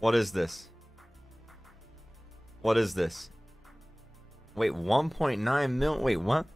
What is this? What is this? Wait, 1.9 mil. Wait, what?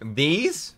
These?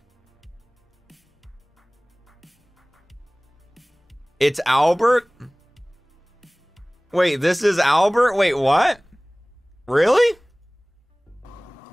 It's Albert? Wait, this is Albert? Wait, what? Really?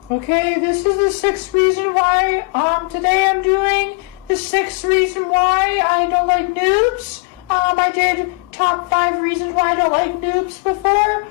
Okay, this is the sixth reason why. Um, today I'm doing the sixth reason why I don't like noobs. Um, I did top five reasons why I don't like noobs before.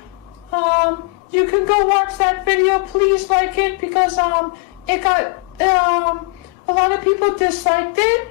Um, you can go watch that video. Please like it because um, it got um, a lot of people disliked it.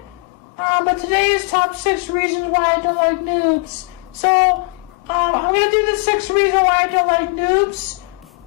Um, but today is top six reasons why I don't like noobs. So um, I'm gonna do the six reasons why I don't like noobs.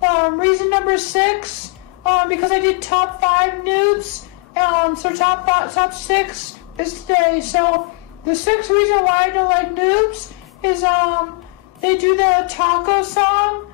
Um, reason number six, um, because I did top five noobs. Um, so top five, top six is today. So the sixth reason why I don't like noobs is um they do the taco song.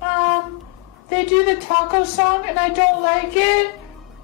Um, they do the taco song and I don't like it.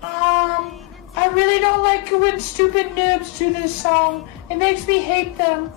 Um, I really don't like when stupid noobs do this song. It makes me hate them.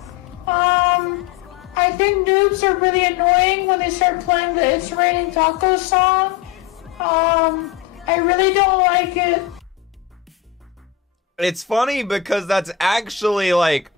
Um, I think noobs are really annoying when they start playing the It's Raining Taco song. Um, I really don't like it. It's funny because that's actually like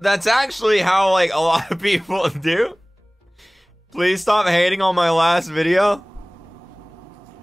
that's actually how like a lot of people do. Please stop hating on my last video.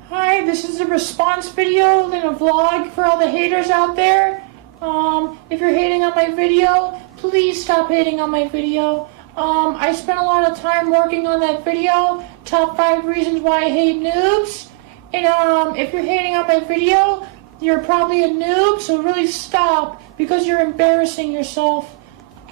Hi, this is a response video and a vlog for all the haters out there. Um, if you're hating on my video, please stop hating on my video. Um, I spent a lot of time working on that video, top five reasons why I hate noobs. And um, if you're hating on my video, you're probably a noob, so really stop because you're embarrassing yourself.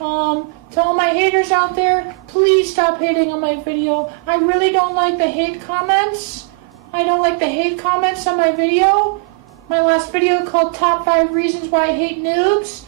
Um, to all my haters out there, please stop hating on my video. I really don't like the hate comments. I don't like the hate comments on my video. My last video called Top 5 Reasons Why I Hate Noobs.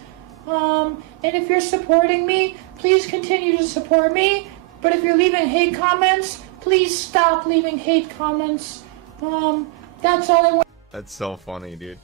Um, and if you're supporting me, please continue to support me. But if you're leaving hate comments, please stop leaving hate comments. Um, that's all I want. That's so funny, dude.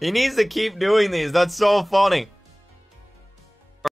He needs to keep doing these. That's so funny.